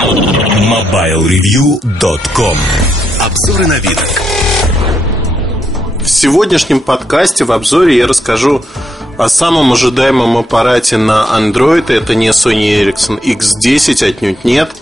MobileReview.com Обзоры вид. В сегодняшнем подкасте в обзоре я расскажу о самом ожидаемом аппарате на Android. Это не Sony Ericsson X10, отнюдь нет.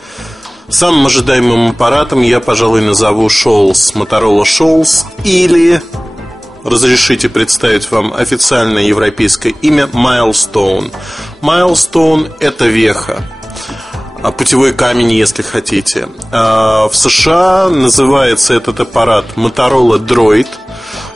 Самым ожидаемым аппаратом я, пожалуй, назову Shoals, Motorola Shoals или разрешите представить вам официальное европейское имя Milestone. Milestone – это веха, путевой камень, если хотите. А, в США называется этот аппарат Motorola Droid.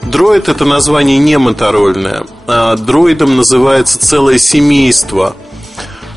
Droid это название не моторольное. А дроидом называется целое семейство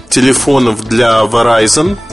телефонов для Verizon –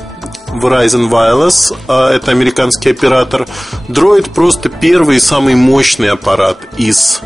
Verizon Wireless, а это американский оператор. Droid просто первый и самый мощный аппарат из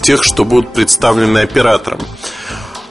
тех, что будут представлены оператором.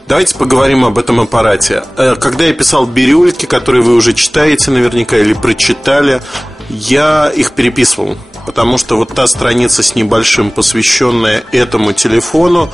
Давайте поговорим об этом аппарате. Э, когда я писал бирюльки, которые вы уже читаете наверняка или прочитали, я их переписывал. Потому что вот та страница с небольшим, посвященная этому телефону,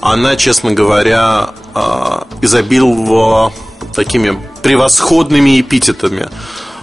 она, честно говоря, э, изобиловала такими превосходными эпитетами.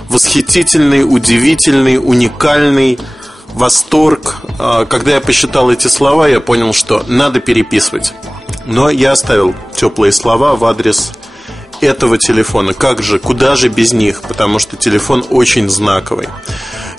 Восхитительный, удивительный, уникальный, восторг. А, когда я посчитал эти слова, я понял, что надо переписывать. Но я оставил теплые слова в адрес этого телефона. Как же, куда же без них? Потому что телефон очень знаковый.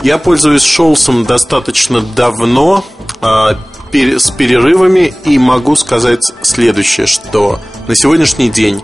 Я пользуюсь Шолсом достаточно давно, а, с перерывами, и могу сказать следующее, что на сегодняшний день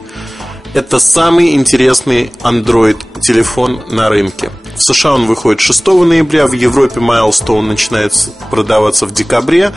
это самый интересный Android телефон на рынке. В США он выходит 6 ноября, в Европе Milestone начинает продаваться в декабре.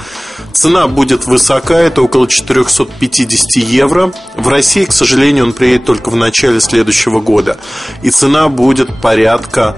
Цена будет высока, это около 450 евро. В России, к сожалению, он приедет только в начале следующего года. И цена будет порядка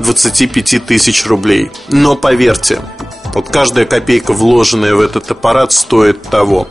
25 тысяч рублей. Но поверьте, вот каждая копейка, вложенная в этот аппарат, стоит того.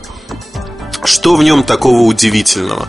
Что в нем такого удивительного?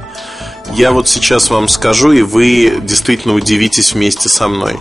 Я вот сейчас вам скажу, и вы действительно удивитесь вместе со мной.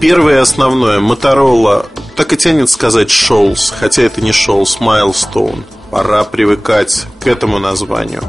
Первое основное, Motorola, так и тянет сказать Shoals, хотя это не Shoals, Milestone. Пора привыкать к этому названию.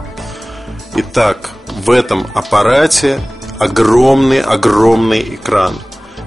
Итак, в этом аппарате огромный-огромный экран.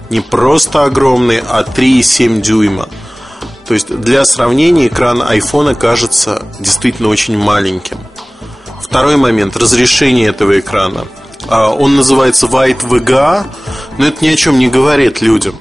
Не просто огромный, а 3,7 дюйма. То есть для сравнения экран iPhone кажется действительно очень маленьким. Второй момент, разрешение этого экрана. А, он называется White VGA, но это ни о чем не говорит людям.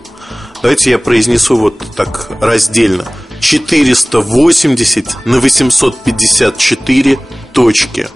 Давайте я произнесу вот так раздельно. 480 на 854 точки.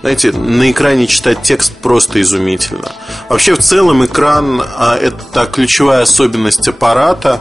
Знаете, на экране читать текст просто изумительно. Вообще, в целом, экран а, – это ключевая особенность аппарата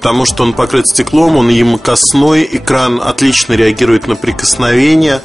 потому что он покрыт стеклом, он емкостной, экран отлично реагирует на прикосновение.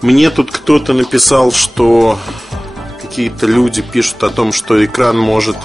Мне тут кто-то написал, что какие-то люди пишут о том, что экран может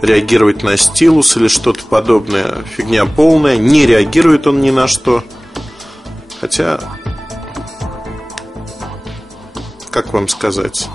реагировать на стилус или что-то подобное. Фигня полная. Не реагирует он ни на что. Хотя, как вам сказать?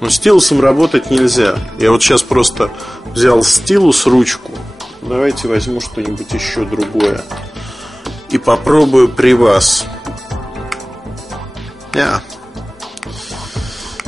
Но стилусом работать нельзя. Я вот сейчас просто взял стилус, ручку. Давайте возьму что-нибудь еще другое. И попробую при вас. Yeah.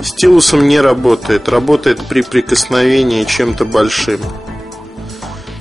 Стилусом не работает. Работает при прикосновении чем-то большим.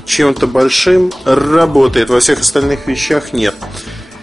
Чем-то большим работает. Во всех остальных вещах нет.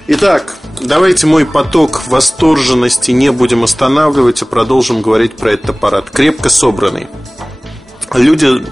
Итак, давайте мой поток восторженности не будем останавливать, а продолжим говорить про этот аппарат. Крепко собранный. Люди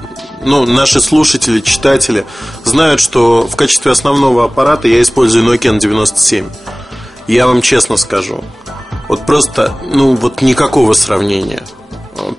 ну, наши слушатели, читатели знают, что в качестве основного аппарата я использую Nokia N97. Я вам честно скажу, вот просто, ну, вот никакого сравнения.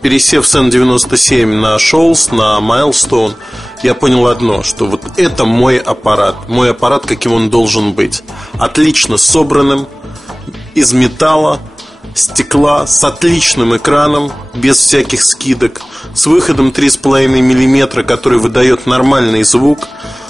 Пересев с N97 на Shoals, на Milestone, я понял одно, что вот это мой аппарат, мой аппарат, каким он должен быть. Отлично собранным, из металла, стекла, с отличным экраном, без всяких скидок, с выходом 3,5 мм, который выдает нормальный звук,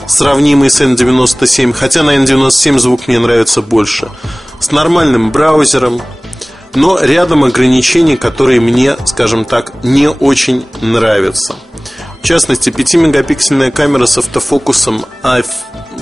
сравнимый с N97, хотя на N97 звук мне нравится больше, с нормальным браузером, но рядом ограничений, которые мне, скажем так, не очень нравятся. В частности, 5-мегапиксельная камера с автофокусом а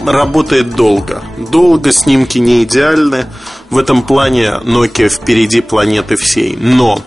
работает долго. Долго снимки не идеальны. В этом плане Nokia впереди планеты всей. Но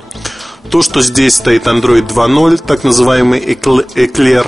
То, что здесь стоит Android 2.0, так называемый Эклер,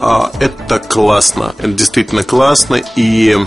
а, это классно. Это действительно классно. И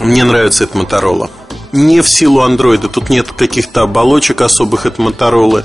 мне нравится это Motorola. Не в силу андроида, тут нет каких-то оболочек особых от Motorola.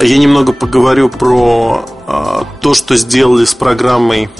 Я немного поговорю про а, то, что сделали с программой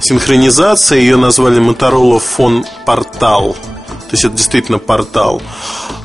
синхронизации. Ее назвали Motorola Phone Portal. То есть это действительно портал.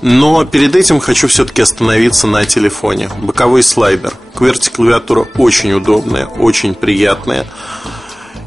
Но перед этим хочу все-таки остановиться на телефоне. Боковой слайдер. QWERTY клавиатура очень удобная, очень приятная.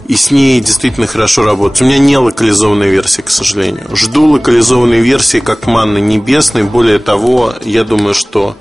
И с ней действительно хорошо работать. У меня не локализованная версия, к сожалению. Жду локализованной версии как манны небесной. Более того, я думаю, что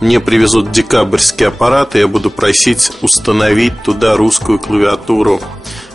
мне привезут декабрьский аппарат, и я буду просить установить туда русскую клавиатуру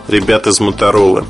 ребят из Моторолы.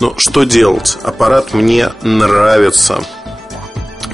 Но что делать? Аппарат мне нравится.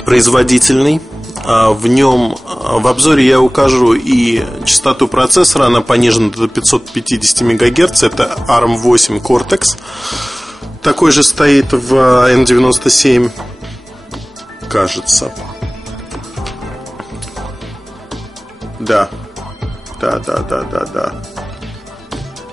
Производительный. А в нем а, в обзоре я укажу и частоту процессора, она понижена до 550 МГц, это ARM8 Cortex. Такой же стоит в N97, кажется. Да. Да, да, да, да, да.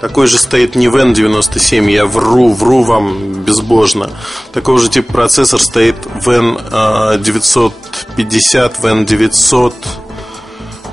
Такой же стоит не Ven 97, я вру, вру вам безбожно. Такого же типа процессор стоит Ven 950, Ven 900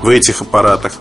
в этих аппаратах.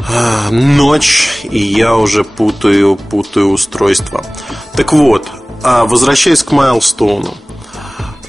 А, ночь, и я уже путаю, путаю устройство. Так вот, а возвращаясь к Майлстоуну.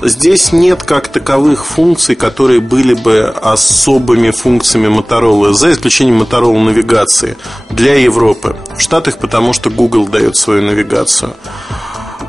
Здесь нет как таковых функций, которые были бы особыми функциями Motorola, за исключением Motorola навигации для Европы. В Штатах, потому что Google дает свою навигацию.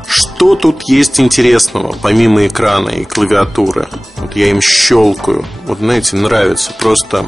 Что тут есть интересного, помимо экрана и клавиатуры? Вот я им щелкаю. Вот, знаете, нравится просто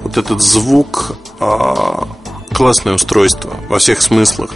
вот этот звук. А, классное устройство во всех смыслах.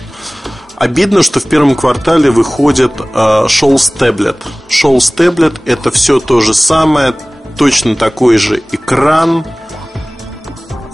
Обидно, что в первом квартале выходит э, Shoals Tablet. Shoals Tablet это все то же самое, точно такой же экран,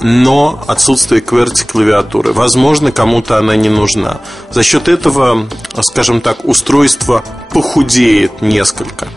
но отсутствие QWERTY клавиатуры. Возможно, кому-то она не нужна. За счет этого, скажем так, устройство похудеет несколько.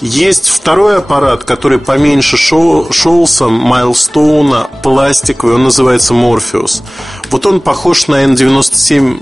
Есть второй аппарат, который поменьше шоу, Шоулса, Майлстоуна, пластиковый, он называется Morpheus. Вот он похож на N97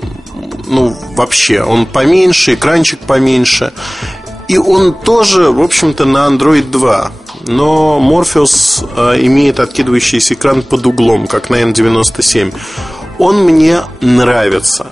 ну, вообще, он поменьше, экранчик поменьше. И он тоже, в общем-то, на Android 2. Но Morpheus э, имеет откидывающийся экран под углом, как на N97. Он мне нравится.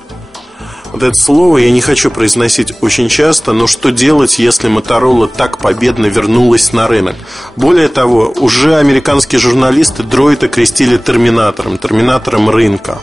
Вот это слово я не хочу произносить очень часто, но что делать, если Motorola так победно вернулась на рынок? Более того, уже американские журналисты Droid окрестили терминатором, терминатором рынка.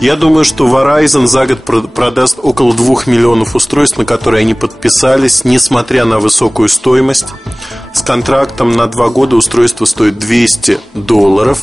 Я думаю, что Verizon за год продаст около 2 миллионов устройств, на которые они подписались, несмотря на высокую стоимость. С контрактом на 2 года устройство стоит 200 долларов,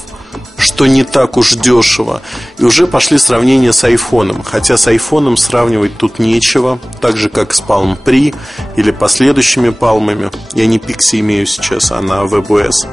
что не так уж дешево. И уже пошли сравнения с айфоном. Хотя с айфоном сравнивать тут нечего. Так же, как с Palm Pre или последующими палмами. Я не Pixie имею сейчас, а на WebOS.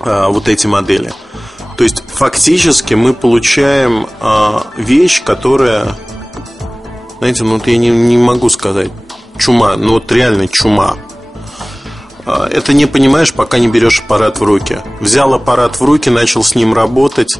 А, вот эти модели – то есть фактически мы получаем э, вещь, которая, знаете, ну вот я не, не могу сказать чума, ну вот реально чума. Э, это не понимаешь, пока не берешь аппарат в руки. Взял аппарат в руки, начал с ним работать.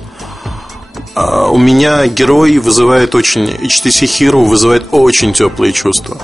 Э, у меня герой вызывает очень HTC Hero вызывает очень теплые чувства.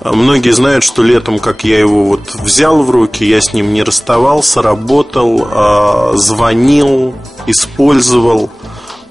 А многие знают, что летом, как я его вот взял в руки, я с ним не расставался, работал, а, звонил, использовал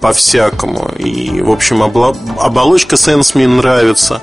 по-всякому. И, в общем, оболочка Sense мне нравится.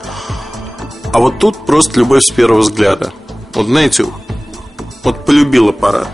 А вот тут просто любовь с первого взгляда. Вот знаете, вот полюбил аппарат.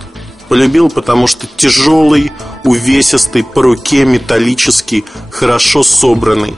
Полюбил, потому что тяжелый, увесистый, по руке металлический, хорошо собранный.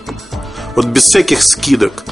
Вот без всяких скидок.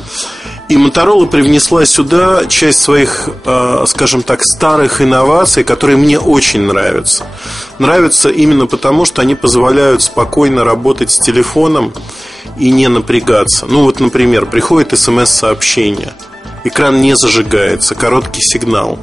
И Motorola привнесла сюда часть своих, э, скажем так, старых инноваций, которые мне очень нравятся. Нравятся именно потому, что они позволяют спокойно работать с телефоном и не напрягаться. Ну вот, например, приходит смс-сообщение. Экран не зажигается, короткий сигнал.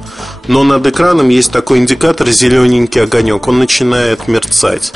Но над экраном есть такой индикатор, зелененький огонек. Он начинает мерцать.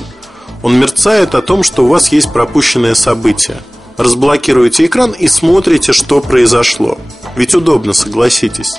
Он мерцает о том, что у вас есть пропущенное событие разблокируете экран и смотрите, что произошло. Ведь удобно, согласитесь.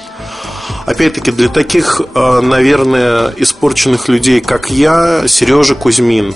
Опять-таки, для таких, э, наверное, испорченных людей, как я, Сережа Кузьмин,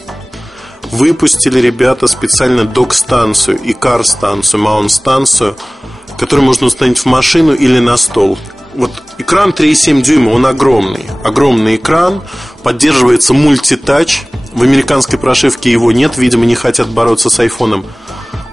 выпустили ребята специально док-станцию и кар-станцию, маунт-станцию, которую можно установить в машину или на стол. Вот экран 3,7 дюйма, он огромный. Огромный экран, поддерживается мультитач. В американской прошивке его нет, видимо, не хотят бороться с айфоном.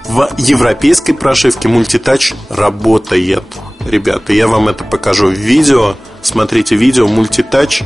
В европейской прошивке мультитач работает. Ребята, я вам это покажу в видео. Смотрите видео, мультитач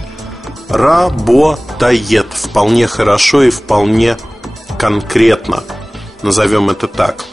работает вполне хорошо и вполне конкретно. Назовем это так.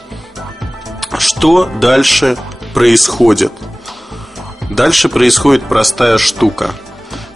Что дальше происходит? Дальше происходит простая штука.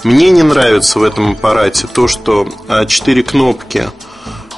Мне не нравится в этом аппарате то, что 4 а, кнопки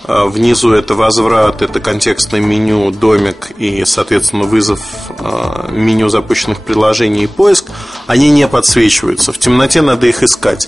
а, Внизу это возврат, это контекстное меню, домик и, соответственно, вызов а, меню запущенных приложений и поиск, они не подсвечиваются. В темноте надо их искать.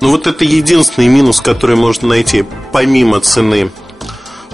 Но вот это единственный минус, который можно найти, помимо цены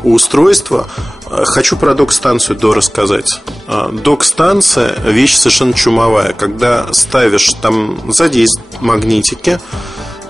устройства. Хочу про док-станцию до рассказать. Э, док-станция – вещь совершенно чумовая. Когда ставишь, там сзади есть магнитики,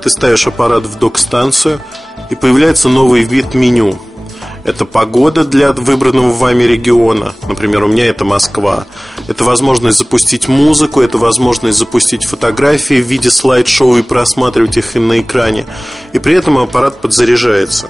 ты ставишь аппарат в док-станцию, и появляется новый вид меню. Это погода для выбранного вами региона. Например, у меня это Москва. Это возможность запустить музыку, это возможность запустить фотографии в виде слайд-шоу и просматривать их на экране. И при этом аппарат подзаряжается.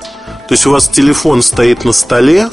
То есть у вас телефон стоит на столе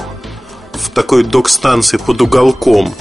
в такой док-станции под уголком,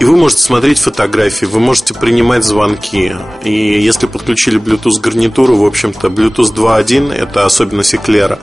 и вы можете смотреть фотографии, вы можете принимать звонки. И если подключили Bluetooth гарнитуру, в общем-то, Bluetooth 2.1 это особенность эклера.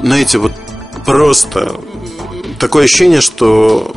Знаете, вот просто такое ощущение, что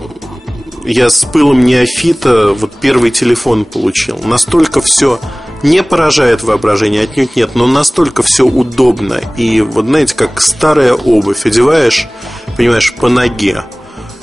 я с пылом неофита вот первый телефон получил. Настолько все не поражает воображение, отнюдь нет, но настолько все удобно. И вот знаете, как старая обувь одеваешь, понимаешь, по ноге.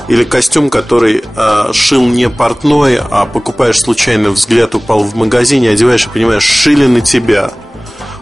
Или костюм, который а, шил не портной, а покупаешь случайно, взгляд упал в магазине, одеваешь и понимаешь, шили на тебя.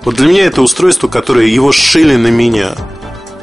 Вот для меня это устройство, которое его шили на меня.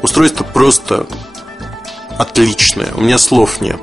Устройство просто отличное. У меня слов нет.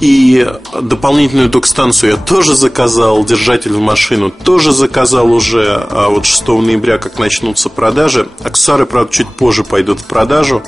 И дополнительную док-станцию я тоже заказал, держатель в машину тоже заказал уже. А вот 6 ноября, как начнутся продажи, аксессуары, правда, чуть позже пойдут в продажу.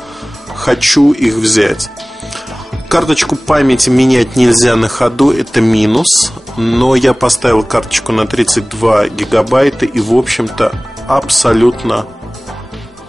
Хочу их взять. Карточку памяти менять нельзя на ходу, это минус. Но я поставил карточку на 32 гигабайта и, в общем-то, абсолютно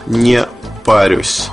не парюсь.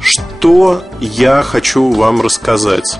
Что я хочу вам рассказать?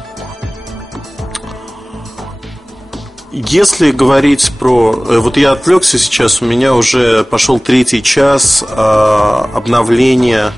Если говорить про... Э, вот я отвлекся сейчас, у меня уже пошел третий час а, обновления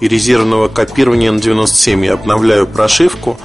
и резервного копирования на 97. Я обновляю прошивку.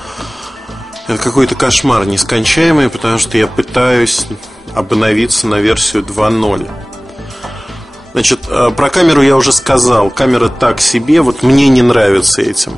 Это какой-то кошмар нескончаемый, потому что я пытаюсь обновиться на версию 2.0. Значит, э, про камеру я уже сказал. Камера так себе, вот мне не нравится этим.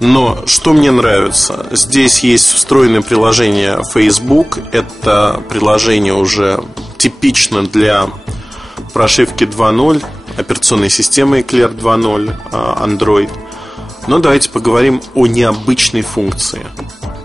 Но что мне нравится? Здесь есть встроенное приложение Facebook. Это приложение уже типично для прошивки 2.0, операционной системы Eclair 2.0, а, Android. Но давайте поговорим о необычной функции.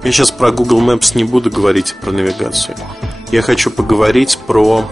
Я сейчас про Google Maps не буду говорить про навигацию. Я хочу поговорить про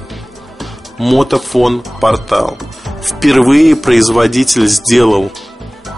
Мотофон портал. Впервые производитель сделал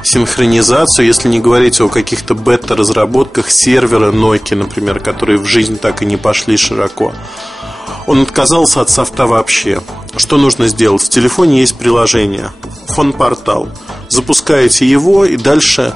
синхронизацию, если не говорить о каких-то бета-разработках сервера Nokia, например, которые в жизнь так и не пошли широко. Он отказался от софта вообще. Что нужно сделать? В телефоне есть приложение Фон-портал. Запускаете его и дальше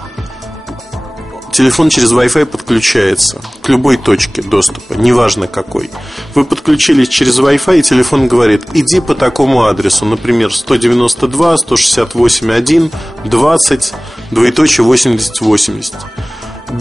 телефон через Wi-Fi подключается к любой точке доступа, неважно какой. Вы подключились через Wi-Fi, и телефон говорит, иди по такому адресу, например, 192, 168, 20, двоеточие 80, 80.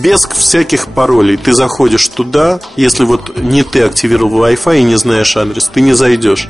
Без всяких паролей ты заходишь туда, если вот не ты активировал Wi-Fi и не знаешь адрес, ты не зайдешь.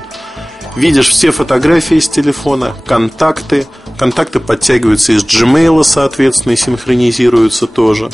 Видишь все фотографии с телефона, контакты. Контакты подтягиваются из Gmail, соответственно, и синхронизируются тоже.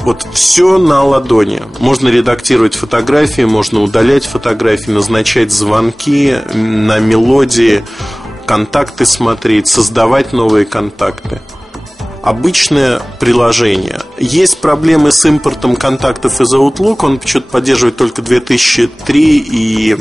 Вот все на ладони. Можно редактировать фотографии, можно удалять фотографии, назначать звонки на мелодии, контакты смотреть, создавать новые контакты. Обычное приложение. Есть проблемы с импортом контактов из Outlook, он почему-то поддерживает только 2003 и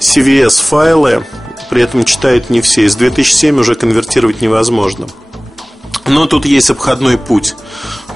CVS файлы, при этом читает не все. Из 2007 уже конвертировать невозможно. Но тут есть обходной путь.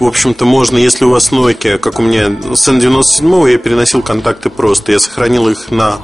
В общем-то, можно, если у вас Nokia, как у меня с N97, я переносил контакты просто. Я сохранил их на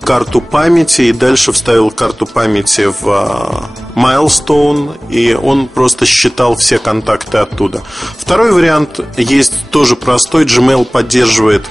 карту памяти и дальше вставил карту памяти в а, Milestone, и он просто считал все контакты оттуда. Второй вариант есть тоже простой. Gmail поддерживает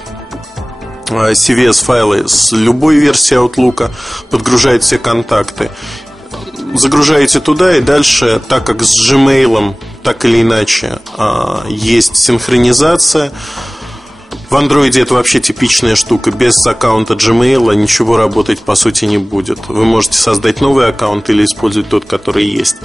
а, CVS файлы с любой версии Outlook, подгружает все контакты. Загружаете туда и дальше, так как с Gmail так или иначе а, есть синхронизация, в андроиде это вообще типичная штука. Без аккаунта Gmail ничего работать по сути не будет. Вы можете создать новый аккаунт или использовать тот, который есть.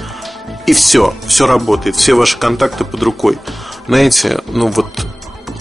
И все, все работает, все ваши контакты под рукой. Знаете, ну вот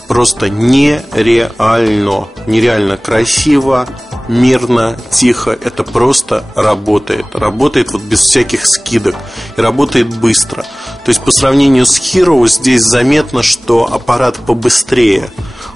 просто нереально, нереально красиво, мирно, тихо. Это просто работает. Работает вот без всяких скидок. И работает быстро. То есть по сравнению с Hero здесь заметно, что аппарат побыстрее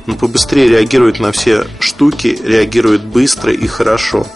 он побыстрее реагирует на все штуки, реагирует быстро и хорошо.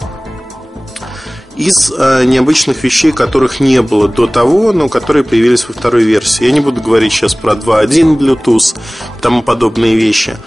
Из э, необычных вещей, которых не было до того, но которые появились во второй версии. Я не буду говорить сейчас про 2.1 Bluetooth и тому подобные вещи.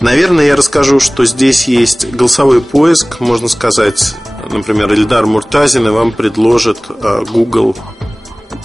Наверное, я расскажу, что здесь есть голосовой поиск, можно сказать, например, Ильдар Муртазин и вам предложит э, Google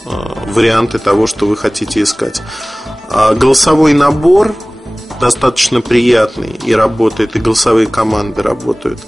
э, варианты того, что вы хотите искать. А голосовой набор достаточно приятный и работает, и голосовые команды работают.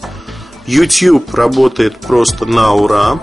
YouTube работает просто на ура.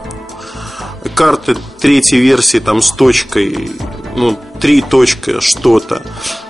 Карты третьей версии там с точкой, ну, три точка что-то.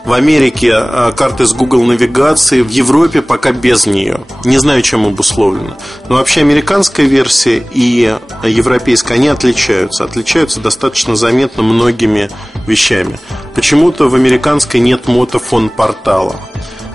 В Америке а, карты с Google навигации, в Европе пока без нее. Не знаю, чем обусловлено. Но вообще американская версия и европейская, они отличаются. Отличаются достаточно заметно многими вещами. Почему-то в американской нет мотофон портала.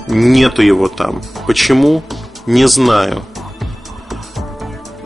Нету его там. Почему? Не знаю.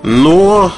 Но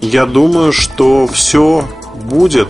я думаю, что все будет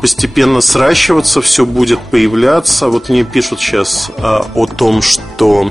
постепенно сращиваться, все будет появляться. Вот мне пишут сейчас а, о том, что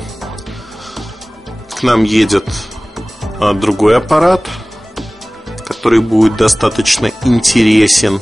к нам едет а, другой аппарат, который будет достаточно интересен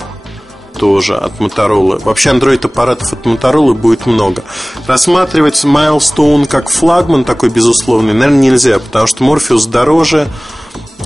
тоже от Motorola. Вообще Android аппаратов от Motorola будет много. Рассматривать Milestone как флагман такой безусловный, наверное, нельзя, потому что Morpheus дороже.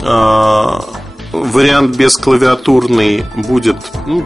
Э, вариант без клавиатурный будет ну,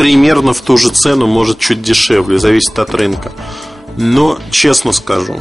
примерно в ту же цену, может чуть дешевле, зависит от рынка. Но честно скажу,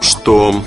что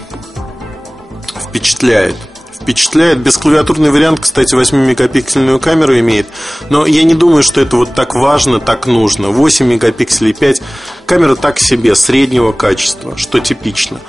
впечатляет. Впечатляет. Бесклавиатурный вариант, кстати, 8-мегапиксельную камеру имеет. Но я не думаю, что это вот так важно, так нужно. 8 мегапикселей, 5. Камера так себе, среднего качества, что типично.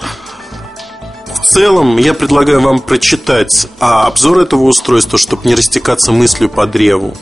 В целом, я предлагаю вам прочитать а, обзор этого устройства, чтобы не растекаться мыслью по древу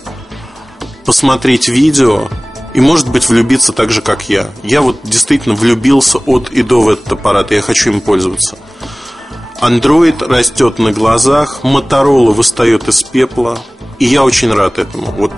посмотреть видео и, может быть, влюбиться так же, как я. Я вот действительно влюбился от и до в этот аппарат, и я хочу им пользоваться. Android растет на глазах, Motorola выстает из пепла, и я очень рад этому. Вот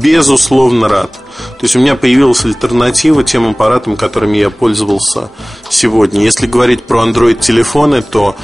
безусловно рад. То есть у меня появилась альтернатива тем аппаратам, которыми я пользовался сегодня. Если говорить про Android телефоны, то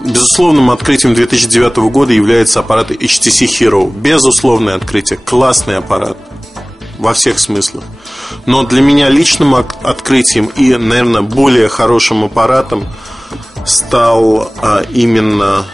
безусловным открытием 2009 года является аппарат HTC Hero. Безусловное открытие. Классный аппарат. Во всех смыслах. Но для меня личным открытием и, наверное, более хорошим аппаратом стал а, именно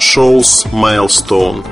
Shoals Milestone.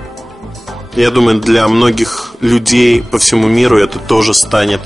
Я думаю, для многих людей по всему миру это тоже станет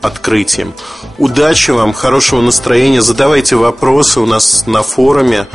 открытием. Удачи вам, хорошего настроения. Задавайте вопросы у нас на форуме.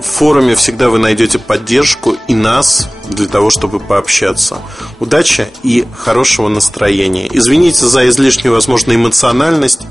В форуме всегда вы найдете поддержку и нас для того, чтобы пообщаться. Удачи и хорошего настроения. Извините за излишнюю, возможно, эмоциональность.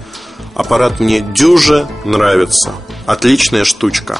Аппарат мне дюже нравится. Отличная штучка.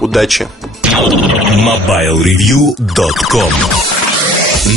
Удачи. MobileReview.com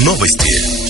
Новости.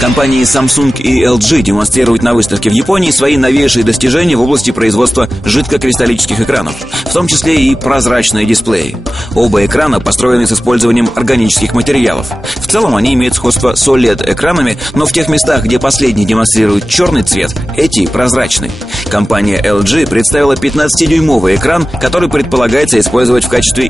Компании Samsung и LG демонстрируют на выставке в Японии свои новейшие достижения в области производства жидкокристаллических экранов. Том числе и прозрачные дисплеи. Оба экрана построены с использованием органических материалов. В целом они имеют сходство с OLED-экранами, но в тех местах, где последний демонстрирует черный цвет, эти прозрачны. Компания LG представила 15-дюймовый экран, который предполагается использовать в качестве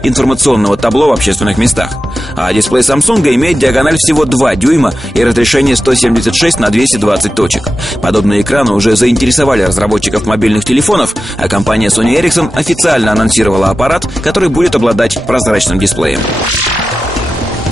информационного табло в общественных местах. А дисплей Samsung имеет диагональ всего 2 дюйма и разрешение 176 на 220 точек. Подобные экраны уже заинтересовали разработчиков мобильных телефонов, а компания Sony Ericsson официально анонсировала аппарат, который будет обладать прозрачным дисплеем.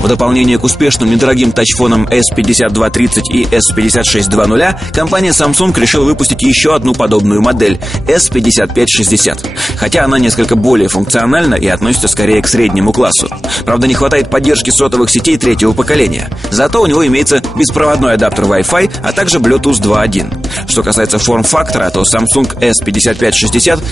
В дополнение к успешным недорогим тачфонам S5230 и S5620, компания Samsung решила выпустить еще одну подобную модель S5560. Хотя она несколько более функциональна и относится скорее к среднему классу. Правда, не хватает поддержки сотовых сетей третьего поколения. Зато у него имеется беспроводной адаптер Wi-Fi, а также Bluetooth 2.1. Что касается форм-фактора, то Samsung S5560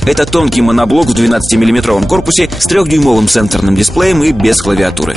это тонкий моноблок в 12-мм корпусе с 3-дюймовым сенсорным дисплеем и без клавиатуры.